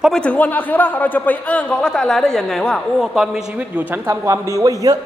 พอไปถึงวันอาคิราะเราจะไปอ้างกับอัลลอฮ์ตาลาได้ยังไงว่าโอ้ตอนมีชีวิตอยู่ฉันทำความดีไว้เยอะ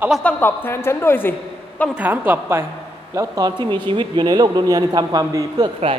อัลลอฮ์ต้องตอบแทนฉันด้วยสิ ต้องถามกลับไป แล้วตอนที่มีชีวิตอยู่ในโลกดุนยานี่ทำความดีเพื่อใคร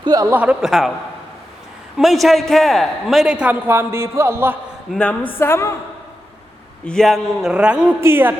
เพื่ออัลลอฮ์หรือเปล่า ไม่ใช่แค่ไม่ได้ทำความดีเพื่ออัลลอฮ์นำซ้ำยังรังเกียจ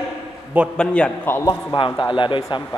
บทบัญญัติของอัลลอฮ์สุบฮานตะอาลาโดยซ้ำไป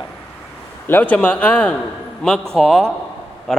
แล้วจะมาอ้างมาขอ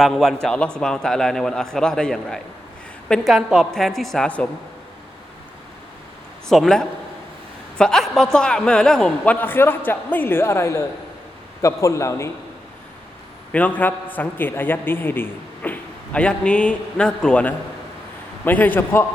รางวัลจากอัลลอฮ์สุบฮานตะอาลาในวันอาคิราได้อย่างไร เป็นการตอบแทนที่สาสม สมแล้วฟาอับตะมาแล้วผมวันอัคราจะไม่เหลืออะไรเลย กับคนเหล่านี้พี่น้องครับ สังเกตอายัดนี้ให้ดี อายัดนี้น่ากลัวนะ ไม่ใช่เฉพาะ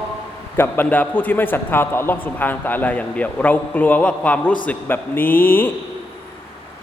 กับบรรดาผู้ที่ไม่ศรัทธาต่อลอสุภางตะลาอย่างเดียว เรากลัวว่าความรู้สึกแบบนี้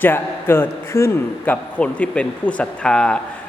จะเกิดขึ้นกับคนที่เป็นผู้ศรัทธา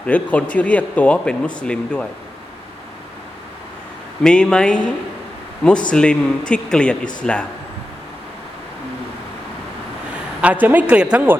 หรือคนที่เรียกตัวเป็นมุสลิมด้วย มีไหมมุสลิมที่เกลียดอิสลาม อาจจะไม่เกลียดทั้งหมด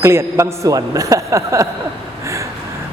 เกลียดบางส่วน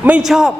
ไม่ชอบ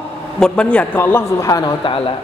บทบัญญัติของ Allah سبحانه และ تعالى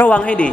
ระวังให้ดี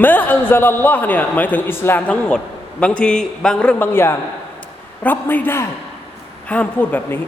แม้อันซาลัลลอฮ์เนี่ยหมายถึงอิสลามทั้งหมด บางทีบางเรื่องบางอย่าง รับไม่ได้ ห้ามพูดแบบนี้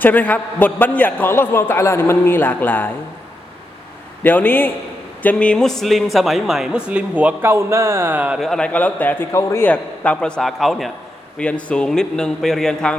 ใช่ไหมครับ บทบัญญัติของ Allah سبحانه และ تعالى เนี่ยมันมีหลากหลาย เดี๋ยวนี้จะมีมุสลิมสมัยใหม่ มุสลิมหัวเก้าหน้า หรืออะไรก็แล้วแต่ที่เขาเรียกตามภาษาเขาเนี่ยเรียนสูงนิดนึงไปเรียนทาง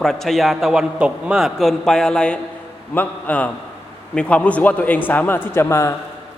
ปรัชญาตะวันตกมากเกินไปอะไรมักมีความรู้สึกว่าตัวเองสามารถที่จะมา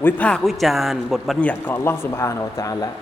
วิพากษ์วิจารณ์บทบัญญัติของอัลลอฮฺสุบฮานาอัลลอฮฺ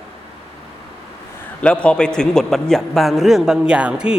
แล้วพอไปถึงบทบัญญัติบางเรื่องบางอย่างที่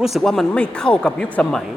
รู้สึกว่ามันไม่เข้ากับยุคสมัย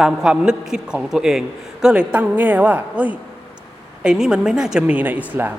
ตามความนึกคิดของตัวเอง ก็เลยตั้งแง่ว่า เอ้ย ไอ้นี่มันไม่น่าจะมีในอิสลาม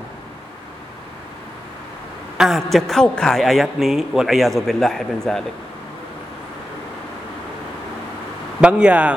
อาจจะเข้าข่ายอายัดนี้วลอายาตุเบลละฮิเป็นซาลิกบางอย่าง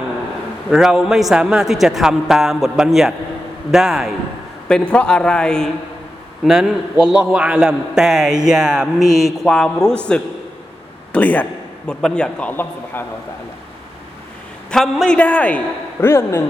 เราไม่สามารถที่จะทำตามบทบัญญัติได้ เป็นเพราะอะไรนั้นวัลลอฮุอาลัมแต่อย่ามีความรู้สึกเกลียดบทบัญญัติของอัลลอ Subhanahu wa Taala ทำไม่ได้เรื่องหนึ่ง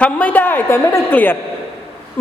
ทำไม่ได้แต่ไม่ได้เกลียด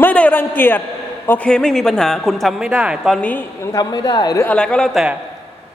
ไม่ได้รังเกียจโอเค ไม่มีปัญหาคุณทำไม่ได้ ตอนนี้ยังทำไม่ได้ หรืออะไรก็แล้วแต่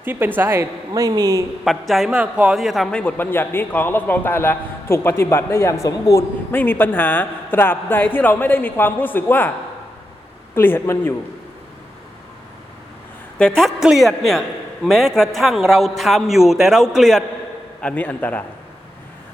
ที่เป็นสาเหตุไม่มีปัจจัยมากพอที่จะทำให้บทบัญญัตินี้ของอัลลอฮฺตาละถูกปฏิบัติได้อย่างสมบูรณ์ ไม่มีปัญหาตราบใดที่เราไม่ได้มีความรู้สึกว่า เกลียดมันอยู่ แต่ถ้าเกลียดเนี่ยแม้กระทั่งเราทำอยู่ แต่เราเกลียดอันนี้อันตราย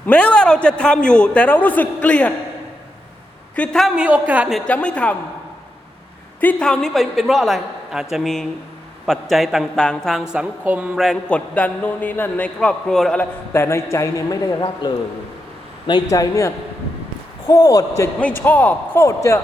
แม้ว่าเราจะทำอยู่ แต่เรารู้สึกเกลียด คือถ้ามีโอกาสเนี่ยจะไม่ทำที่ทำนี้ไปเป็นเพราะอะไร อาจจะมีปัจจัยต่าง ๆ ทางสังคมแรงกดดันโน่นนี่นั่นในครอบครัวอะไร แต่ในใจเนี่ยไม่ได้รับเลย ในใจเนี่ยโคตรจะไม่ชอบ โคตรจะ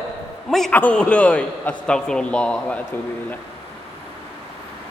ไม่เอาเลยอัสตัฟิรุลลอฮฺวะอะตูบิอิละ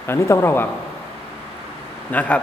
อันนี้ต้องระวังนะครับ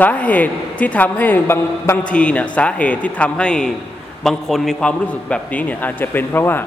สาเหตุที่ทำให้บางบางทีเนี่ยสาเหตุที่ทำให้ บางคนมีความรู้สึกแบบนี้เนี่ยอาจจะเป็นเพราะว่า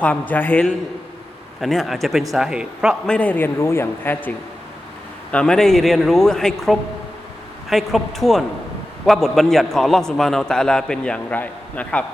ความจาเฮลอันนี้อาจจะเป็นสาเหตุ เพราะไม่ได้เรียนรู้อย่างแท้จริง ไม่ได้เรียนรู้ให้ครบให้ครบถ้วนว่าบทบัญญัติของลอสุบานาตะลาเป็นอย่างไรนะครับ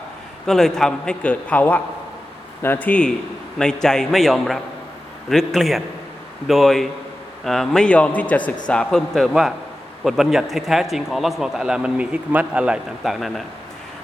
ก็เลยทำให้เกิดภาวะนะที่ในใจไม่ยอมรับหรือเกลียดโดยไม่ยอมที่จะศึกษาเพิ่มเติมว่าบทบัญญัติแท้จริงของลอสุบานาตะลามันมีฮิกมัตอะไรต่าง ๆนานา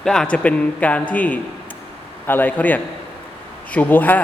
และอาจจะเป็นการที่อะไรเขาเรียกชูบูฮา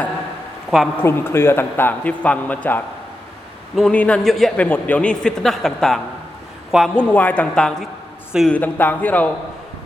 ความคลุมเครือต่างๆ ที่ฟังมาจากนู่นนี่นั่นเยอะแยะไปหมดเดี๋ยวนี้ฟิตนะต่างๆ ความวุ่นวายต่างๆ ที่สื่อต่างๆ ที่เรา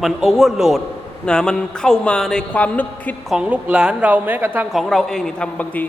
มันโอเวอร์โหลดนะมันเข้ามาในความนึกคิดของลูกหลานเราแม้กระทั่งของเราเองนี่ทำบางที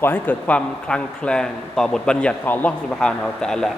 ก่อให้เกิดความคลางแคลงต่อบทบัญญัติของลอสุบฮานาอัลตะละ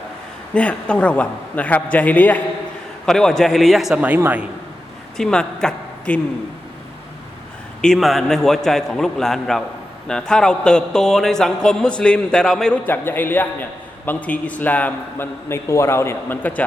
เนี่ยต้องระวังนะครับจาฮิลียะเขาเรียกว่าจาฮิลียะสมัยใหม่ ที่มากัดกินอีมานในหัวใจของลูกหลานเรานะถ้าเราเติบโตในสังคมมุสลิม แต่เราไม่รู้จักยาอิเลียเนี่ยบางทีอิสลามมันในตัวเราเนี่ยมันก็จะ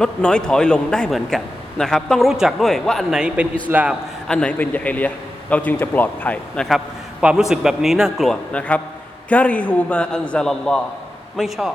ลดน้อยถอยลงได้เหมือนกันนะครับ ต้องรู้จักด้วยว่าอันไหนเป็นอิสลาม อันไหนเป็นยาอิเลียเราจึงจะปลอดภัยนะครับ ความรู้สึกแบบนี้น่ากลัวนะครับการิฮูมาอันซาลลอฮ์ไม่ชอบ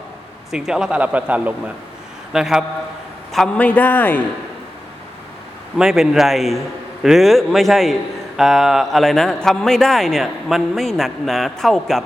สิ่งที่อัลลอฮฺประทานลงมานะครับทำไม่ได้ ไม่เป็นไร หรือไม่ใช่อะไรนะทำไม่ได้เนี่ยมันไม่หนักหนาเท่ากับ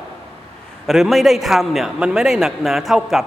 หรือไม่ได้ทำเนี่ยมันไม่ได้หนักหนาเท่ากับ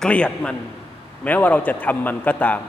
เกลียดมัน แม้ว่าเราจะทำมันก็ตาม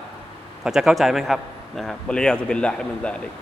พอจะเข้าใจไหมครับนะครับบริยาตุบิลลาฮิมันซาลิก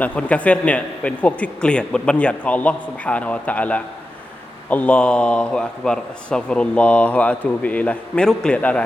นะคนกาเฟตเนี่ยเป็นพวกที่เกลียดบทบัญญัติของ Allah سبحانه และ تعالى อัลลอฮฺอักบารอัสซัฟรุลลอฮฺอะตูบิอิลัยไม่รู้เกลียดอะไร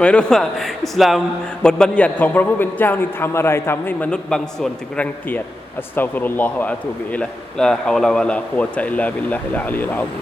ไม่รู้ว่าอิสลามบทบัญญัติของพระผู้เป็นเจ้านี่ทำอะไรทำให้มนุษย์บางส่วนถึงรังเกียจอัสตัฟุรุลลอฮฺวะอะตูบิอิละลาฮาวลาวะลากุวะตะอิลลาบิลลาฮิลอาลีลอาซี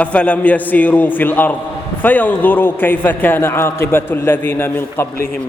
อัฟลัมยซีรูฟิลอัร فينظروا كيف كان عاقبة الذين من قبلهم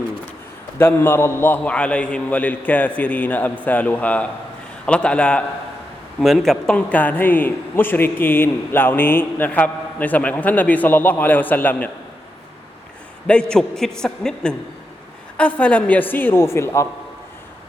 دمر الله عليهم وللكافرين أمثالها อัลลอฮฺตะลาเหมือนกับต้องการให้มุชริกีนเหล่านี้นะครับในสมัยของท่านนบีสุลต่านละฮ์อะลัยฮิวะสัลลัมเนี่ย ได้ฉุกคิดสักนิดหนึ่งอัฟลัมยาซีรูฟิลอัร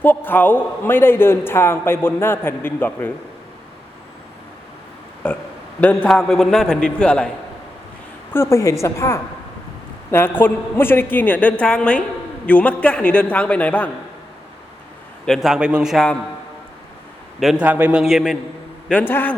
พวกเขาไม่ได้เดินทางไปบนหน้าแผ่นดินดอกหรือ เดินทางไปบนหน้าแผ่นดินเพื่ออะไร เพื่อไปเห็นสภาพนะคนมุชริกีเนี่ยเดินทางไหม อยู่มักกะนี่เดินทางไปไหนบ้าง เดินทางไปเมืองชาม เดินทางไปเมืองเยเมน เดินทาง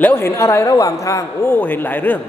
แล้วเห็นอะไรระหว่างทาง โอ้ เห็นหลายเรื่อง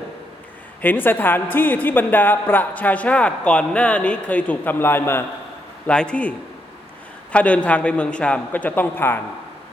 เห็นสถานที่ที่บรรดาประชาชาติก่อนหน้านี้เคยถูกทำลายมาหลายที่ ถ้าเดินทางไปเมืองชามก็จะต้องผ่าน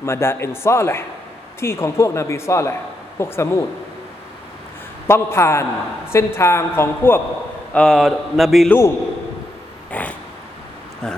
มาดาเอนซอแหละที่ของพวกนบีซอแหละพวกสมุดต้องผ่านเส้นทางของพวกนบีลูก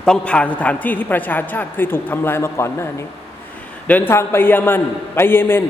ต้องผ่านสถานที่ที่ประชาชาติเคยถูกทำลายมาก่อนหน้านี้ เดินทางไปยามัน ไปเยเมน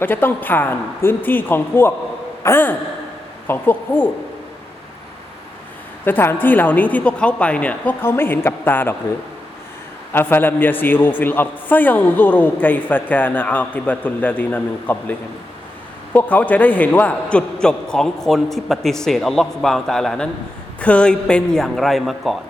ก็จะต้องผ่านพื้นที่ของพวกอ่า ของพวกฮูด สถานที่เหล่านี้ที่พวกเขาไปเนี่ยพวกเขาไม่เห็นกับตาหรอกหรือأفلم يسيروا في الأرض فينظروا كيف كان عاقبة الذين من قبلهم พวกเขาจะได้เห็นว่าจุดจบของคนที่ปฏิเสธอัลลอฮฺ سبحانه وتعالى นั้น เคยเป็นอย่างไรมาก่อน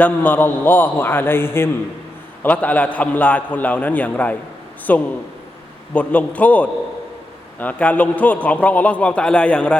دمر الله عليهم อัลลอฮฺ تعالى ทำลายคนเหล่านั้นอย่างไร ส่งบทลงโทษ การลงโทษของพระองค์อัลลอฮฺสุบานตะลาอย่างไร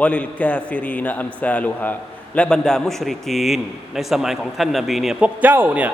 วลิลกาฟิรีนอัมซาลุฮาและบรรดามุชริกีน ในสมัยของท่านนาบีเนี่ยพวกเจ้าเนี่ย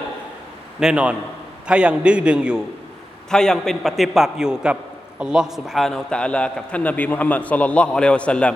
แน่นอนถ้ายังดื้อดึงอยู่ ถ้ายังเป็นปฏิปักษ์อยู่กับอัลลอฮ์ سبحانه และ تعالى กับท่านนาบีมุฮัมมัดสุลลัลลอฮุอะลัยฮิวะสัลลัม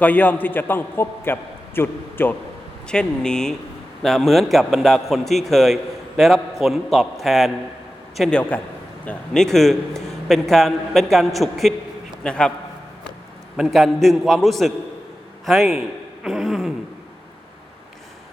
ก็ย่อมที่จะต้องพบกับจุดจบเช่นนี้นะเหมือนกับบรรดาคนที่เคยได้รับผลตอบแทนเช่นเดียวกันนะนี่คือเป็นการเป็นการฉุกคิด นะครับ มันการดึงความรู้สึกให้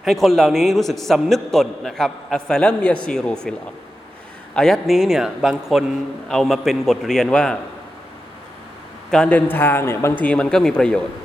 ให้คนเหล่านี้รู้สึกสำนึกตนนะครับอัฟลัมยาซีรูฟิลออายัดนี้เนี่ยบางคนเอามาเป็นบทเรียนว่า การเดินทางเนี่ยบางทีมันก็มีประโยชน์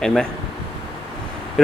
เห็นไหม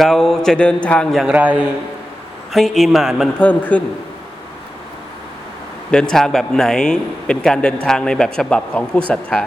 เราจะเดินทางอย่างไรให้อีมานมันเพิ่มขึ้น เดินทางแบบไหนเป็นการเดินทางในแบบฉบับของผู้ศรัทธา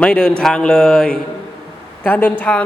ไม่เดินทางเลย การเดินทาง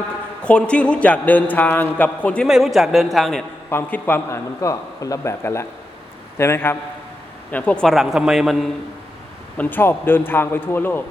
คนที่รู้จักเดินทางกับคนที่ไม่รู้จักเดินทางเนี่ยความคิดความอ่านมันก็คนละแบบกันละใช่ไหมครับอย่างพวกฝรั่งทำไมมันมันชอบเดินทางไปทั่วโลก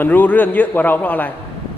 มันรู้เรื่องเยอะกว่าเราเพราะอะไร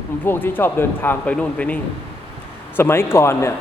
มันพวกที่ชอบเดินทางไปนู่นไปนี่ สมัยก่อนเนี่ย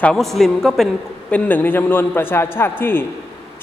ชาวมุสลิมก็เป็นเป็นหนึ่งในจำนวนประชาชาติที่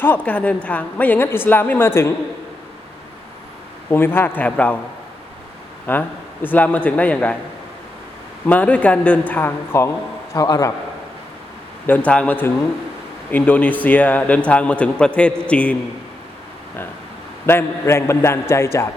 ชอบการเดินทาง ไม่อย่างนั้นอิสลามไม่มาถึง ภูมิภาคแถบเราอะอิสลามมาถึงได้อย่างไร มาด้วยการเดินทางของชาวอาหรับ เดินทางมาถึงอินโดนีเซีย เดินทางมาถึงประเทศจีน ได้แรงบันดาลใจจาก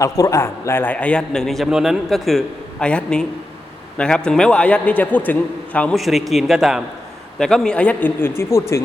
อัลกุรอานหลาย ๆ อายัดหนึ่งในจำนวนนั้นก็คืออายัดนี้นะครับถึงแม้ว่าอายัดนี้จะพูดถึงชาวมุชริกีนก็ตาม แต่ก็มีอายัดอื่น ๆ ที่พูดถึง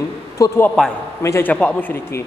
ทั่ว ๆ ไป ไม่ใช่เฉพาะมุชริกีน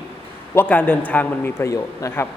ว่าการเดินทางมันมีประโยชน์นะครับ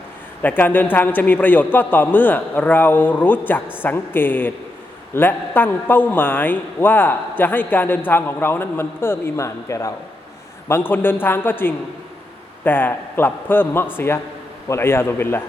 แต่การเดินทางจะมีประโยชน์ก็ต่อเมื่อเรารู้จักสังเกต และตั้งเป้าหมายว่าจะให้การเดินทางของเรานั้นมันเพิ่มอิมานแก่เรา บางคนเดินทางก็จริง แต่กลับเพิ่มมะเสียวะลัยยาตุบิลละ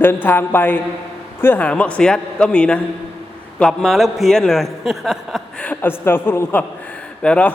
เดินทางไปเพื่อหามะเสียก็มีนะ กลับมาแล้วเพี้ยนเลยอัสตัฟรุลลอฮ์แต่เรา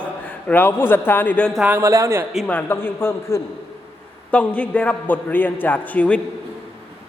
เราผู้ศรัทธานี่เดินทางมาแล้วเนี่ยอิมานต้องยิ่งเพิ่มขึ้น ต้องยิ่งได้รับบทเรียนจากชีวิต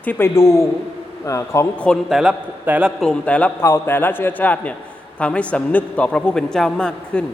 ที่ไปดูของคนแต่ละแต่ละกลุ่ม แต่ละเผ่าแต่ละเชื้อชาติเนี่ยทำให้สำนึกต่อพระผู้เป็นเจ้ามากขึ้น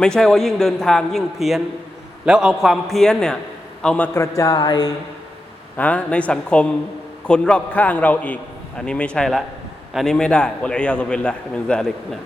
ไม่ใช่ว่ายิ่งเดินทางยิ่งเพี้ยน แล้วเอาความเพี้ยนเนี่ยเอามากระจายในสังคมคนรอบข้างเราอีก อันนี้ไม่ใช่ละ อันนี้ไม่ได้والعياذ بالله من ذلك นะ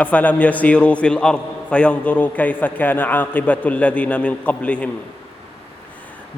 أفلم يسيروا في الأرضฟยันซุรูไคฟะกานะอาคิบะตุลลดีนมินกับลิฮิม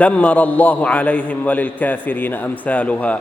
دمر الله عليهم وللكافرين امثالها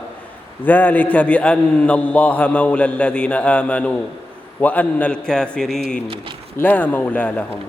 ذلك بان الله مولى الذين امنوا وان الكافرين لا مولى لهم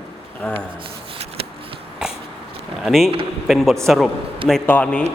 อันนี้เป็นบทสรุปในตอนนี้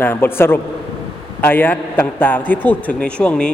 นะบทสรุปอายัดต่างๆ ที่พูดถึงในช่วงนี้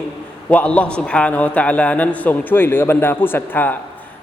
ว่าอัลลอฮ์ سبحانه และ تعالى นั้นทรงช่วยเหลือบรรดาผู้ศรัทธา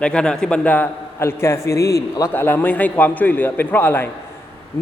ในขณะที่บรรดาอัลกาฟิรีนอัลลอฮ์ تعالى ไม่ให้ความช่วยเหลือ เป็นเพราะอะไรเ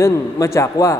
เนื่องมาจากว่า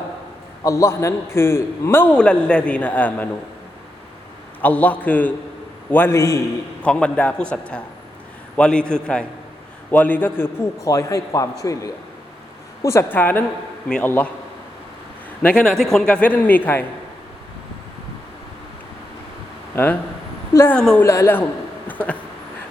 อัลลอฮ์นั้นคือمولى الذين آمنوا อัลลอฮ์คือ ولي ของบรรดาผู้ศรัทธาولي คือใคร ولي ก็คือผู้คอยให้ความช่วยเหลือ ผู้ศรัทธานั้นมีอัลลอฮ์ในขณะที่คนกาเฟรนั้นมีใครอะลามูลาละฮุม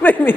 ไม่มี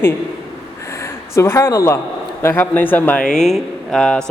สุบฮานัลลอฮ์นะครับในสมัย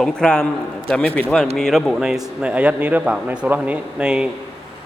สงครามจะไม่ผิดว่ามีระบุในในอายัดนี้หรือเปล่าในสุรานี้ใน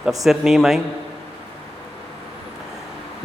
ตับเซตนี้ไหม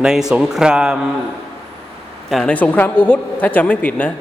ในสงครามในสงครามอุฮุดถ้าจำไม่ผิดนะ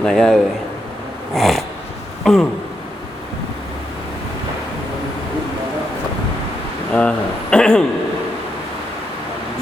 ไหนเอ่ย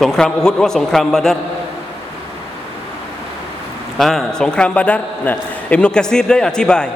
สงครามอุฮุดว่าสงครามบาดัร อ่าสงครามบาดัรนะอิบนุกะซีรได้อธิบาย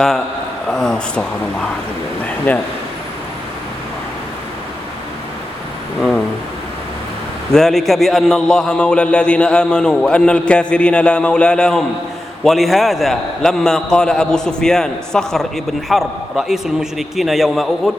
อ่าอัสตัฆฟิรุลลอฮ์เนี่ยอืม ذلك بأن الله مولى الذين آمنوا وأن الكافرين لا مولى لهم ولهذا لما قال أبو سفيان صخر ابن حرب رئيس المشركين يوم أحد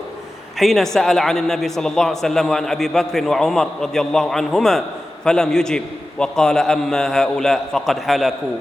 حين سأل عن النبي صلى الله عليه وسلم وعن أبي بكر وعمر رضي الله عنهما فلم يجب. وقال أما هؤلاء فقد هلكوا.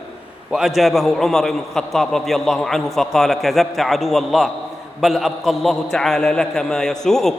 وأجابه عمر بن الخطاب رضي الله عنه فقال كذبت عدو الله بل أبقى الله تعالى لك ما يسوءك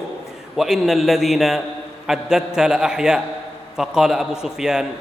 وإن الذين عددت لأحياء. فقال أبو سفيان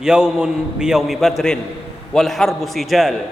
يوم بيوم بدر والحرب سجال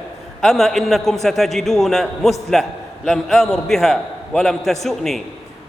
أما إنكم ستجدون مثله لم آمر بها ولم تسؤني.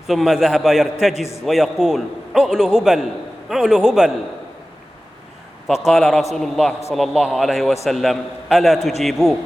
ثم ذهب يرتجز ويقول عؤل هبل عؤل هبل. فقال رسول الله صلى الله عليه وسلم ألا تجيبوه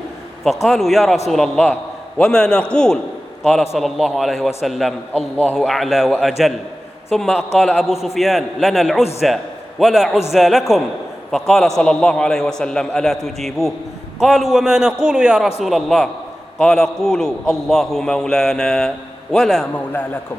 فقالوا يا رسول الله وما نقول قال صلى الله عليه وسلم الله أعلى وأجل ثم قال أبو سفيان لنا العزى ولا عزى لكم فقال صلى الله عليه وسلم ألا تجيبوه قالوا وما نقول يا رسول الله قال قولوا الله مولانا ولا مولى لكم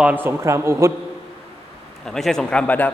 ตอนสงครามอูฮุดไม่ใช่สงครามบาดับ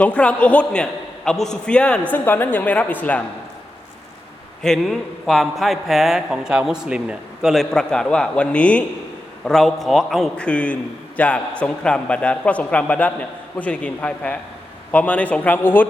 สงครามอูฮุดเนี่ย อบูซุฟยาน ซึ่งตอนนั้นยังไม่รับอิสลาม เห็นความพ่ายแพ้ของชาวมุสลิมเนี่ยก็เลยประกาศว่าวันนี้เราขอเอาคืนจากสงครามบาดัดเพราะสงครามบาดัดเนี่ยมุชริกินพ่ายแพ้พอมาในสงครามอูฮุด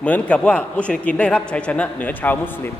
เหมือนกับว่ามุชริกินได้รับชัยชนะเหนือชาวมุสลิม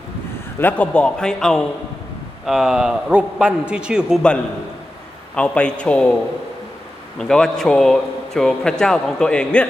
แล้วก็บอกให้เอารูปปั้นที่ชื่อฮุบัล เอาไปโชว์ เหมือนกับว่าโชว์โชว์พระเจ้าของตัวเองเนี่ย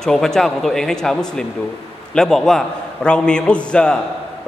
โชว์พระเจ้าของตัวเองให้ชาวมุสลิมดู แล้วบอกว่าเรามีอุซา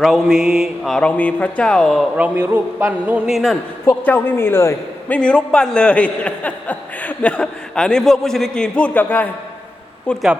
เรามีเรามีพระเจ้า เรามีรูปปั้นนู่นนี่นั่น พวกเจ้าไม่มีเลย ไม่มีรูปปั้นเลยนะอันนี้พวกมุชริกีนพูดกับใครพูดกับ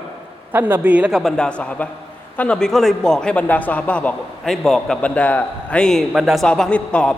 ท่านนาบีและกับบรรดาสหบะท่านนาบีก็เลยบอกให้บรรดาสหบะบอก ให้บอกกับบรรดาให้บรรดาสหบะนี่ตอบ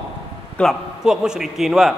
กลับพวกมุชริกีนว่า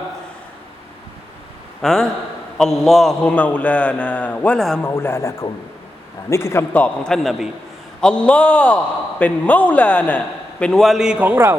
อะ อัลลอฮุมาลานาวะลามาลาละกุมนี่คือคำตอบของท่านนาบีอัลลอฮ์เป็นมาลานะเป็นวาลีของเรา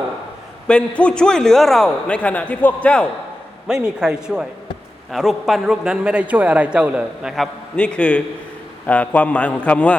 เป็นผู้ช่วยเหลือเรา ในขณะที่พวกเจ้าไม่มีใครช่วย รูปปั้นรูปนั้นไม่ได้ช่วยอะไรเจ้าเลยนะครับ นี่คืออความหมายของคำว่า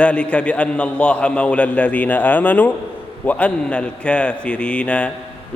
ذلك بأن الله مولى الذين آمنوا وأن الكافرين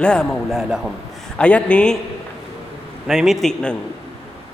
لا مولى لهم อายัดนี้ในมิติหนึ่ง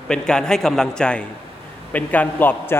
เป็นการให้กำลังใจ เป็นการปลอบใจ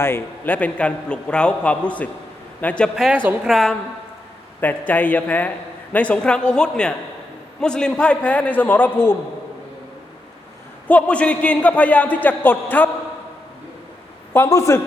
และเป็นการปลุกเร้าความรู้สึกนะจะแพ้สงคราม แต่ใจอย่าแพ้ ในสงครามอุฮุดเนี่ยมุสลิมพ่ายแพ้ในสมรภูมิ พวกมุชริกินก็พยายามที่จะกดทับความรู้สึก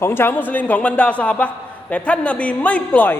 ของชาวมุสลิมของบรรดาสหบะแต่ท่านนาบีไม่ปล่อย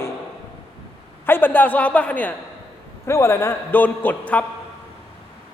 ให้บรรดาสหบะเนี่ยเรียกว่าอะไรนะ โดนกดทับ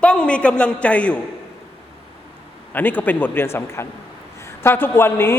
ต้องมีกำลังใจอยู่ อันนี้ก็เป็นบทเรียนสำคัญ ถ้าทุกวันนี้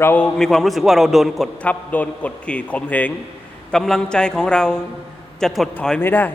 เรามีความรู้สึกว่าเราโดนกดทับ โดนกดขี่ข่มเหงกำลังใจของเราจะถดถอยไม่ได้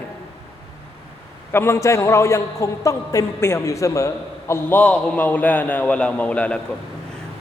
กำลังใจของเรายังคงต้องเต็มเปี่ยมอยู่เสมออัลลอฮุมาลานาวะลามาลาละกุม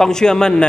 ต้องเชื่อมั่นใน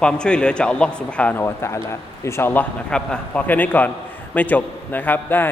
ความช่วยเหลือจากอัลลอฮ์ سبحانه และ تعالى อินชาอัลลอฮ์นะครับอ่ะพอแค่นี้ก่อนไม่จบนะครับ ได้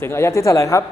ถึงอายะที่เท่าไหร่ครับ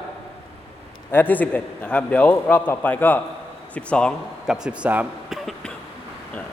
อายะที่ 11นะครับเดี๋ยวรอบต่อไปก็ 12 กับ 13.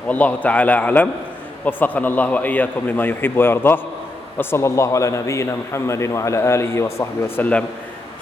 والله تعالى أعلم وفقنا الله وإياكم لما يحب ويرضاه وصلى الله على نبينا محمد وعلى آله وصحبه وسلم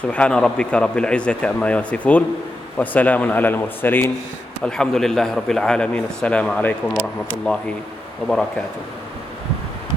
سبحان ربك رب العزة أما يصفون وسلام على المرسلين الحمد لله رب العالمين السلام عليكم ورحمة الله وبركاته